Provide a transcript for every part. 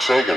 Sega.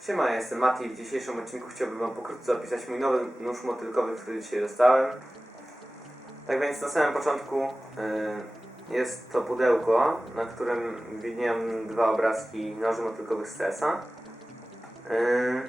Siema, jestem Mati i w dzisiejszym odcinku chciałbym Wam pokrótce opisać mój nowy nóż motylkowy, który dzisiaj dostałem. Tak więc na samym początku y, jest to pudełko, na którym widnieją dwa obrazki noży motylkowych z CS-a. Y,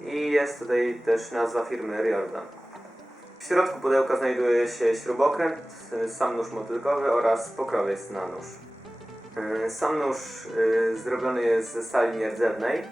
I jest tutaj też nazwa firmy Riordan. W środku pudełka znajduje się śrubokręt, y, sam nóż motylkowy oraz pokrowiec na nóż. Y, Sam nóż y, zrobiony jest ze stali nierdzewnej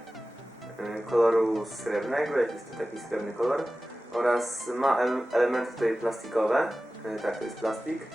koloru srebrnego, jakiś to taki srebrny kolor oraz ma el- elementy tutaj plastikowe, tak to jest plastik,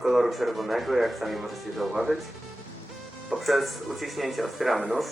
koloru czerwonego, jak sami możecie zauważyć. Poprzez uciśnięcie otwieramy nóż,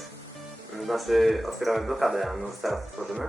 znaczy otwieramy blokadę, a nóż zaraz otworzymy.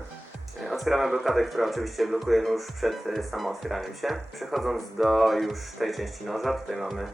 Otwieramy blokadę, która oczywiście blokuje nóż przed y, samo otwieraniem się. Przechodząc do już tej części noża, tutaj mamy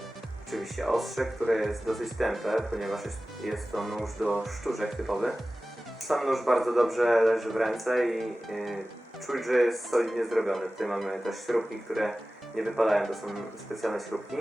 oczywiście ostrze, które jest dosyć tępe, ponieważ jest, jest to nóż do szczurzek typowy. Sam nóż bardzo dobrze leży w ręce i y, czuć, że jest solidnie zrobiony. Tutaj mamy też śrubki, które nie wypadają, to są specjalne śrubki.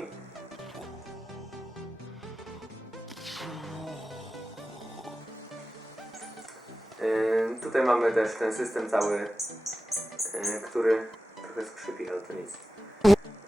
Y, tutaj mamy też ten system cały, y, który trochę skrzypi, ale to nic.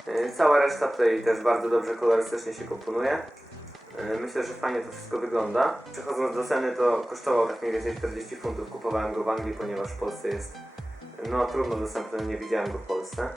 Y, Cała reszta tutaj też bardzo dobrze kolorystycznie się komponuje. Y, Myślę, że fajnie to wszystko wygląda. Przechodząc do ceny, to kosztował tak mniej więcej 40 funtów. Kupowałem go w Anglii, ponieważ w Polsce jest no trudno dostępny, nie widziałem go w Polsce.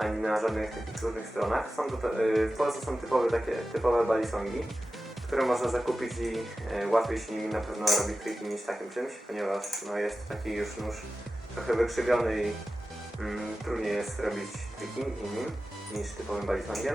Ani na żadnych takich różnych stronach. Są to, w Polsce są typowe takie typowe balisongi, które można zakupić i y, łatwiej się nimi na pewno robi triki niż takim czymś, ponieważ no, jest taki już nóż trochę wykrzywiony i mm, trudniej jest robić triki nim niż typowym balisongiem.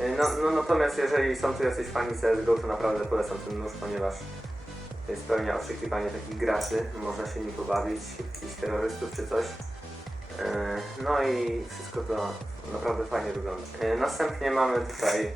Y, No, no natomiast jeżeli są tu jacyś fani CSGO, to naprawdę polecam ten nóż, ponieważ spełnia oczekiwania takich graczy. Można się nim pobawić, jakichś terrorystów czy coś. Y, No i wszystko to naprawdę fajnie wygląda. Następnie mamy tutaj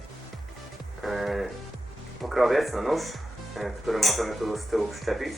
pokrowiec na nóż, y, który możemy tu z tyłu przyczepić.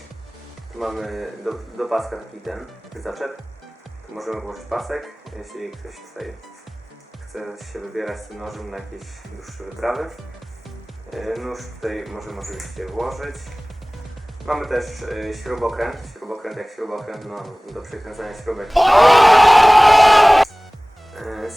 Tu mamy do, do paska taki ten zaczep. Tu możemy włożyć pasek, jeśli ktoś tutaj chce się wybierać tym nożem na jakieś dłuższe wyprawy. Yy, Nóż tutaj możemy oczywiście włożyć. Mamy też śrubokręt, śrubokręt jak śrubokręt no, do przekręcania śrubek.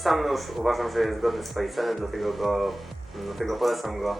Sam nóż uważam, że jest godny swojej ceny, dlatego, go, dlatego polecam go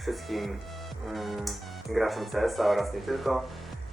wszystkim mm, graczom CS-a oraz nie tylko.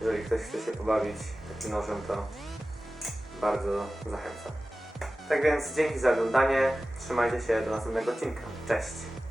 Jeżeli ktoś chce się pobawić takim nożem, to bardzo zachęcam. Tak więc dzięki za oglądanie. Trzymajcie się do następnego odcinka. Cześć!